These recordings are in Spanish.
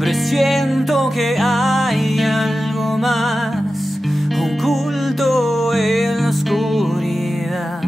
Presiento que hay algo más oculto en la oscuridad.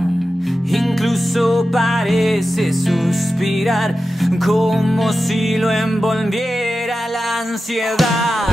Incluso parece suspirar como si lo envolviera la ansiedad.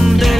donde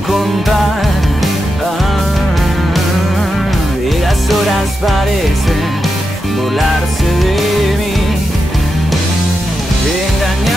contar. Ah, y las horas parecen volarse de mí. Engañar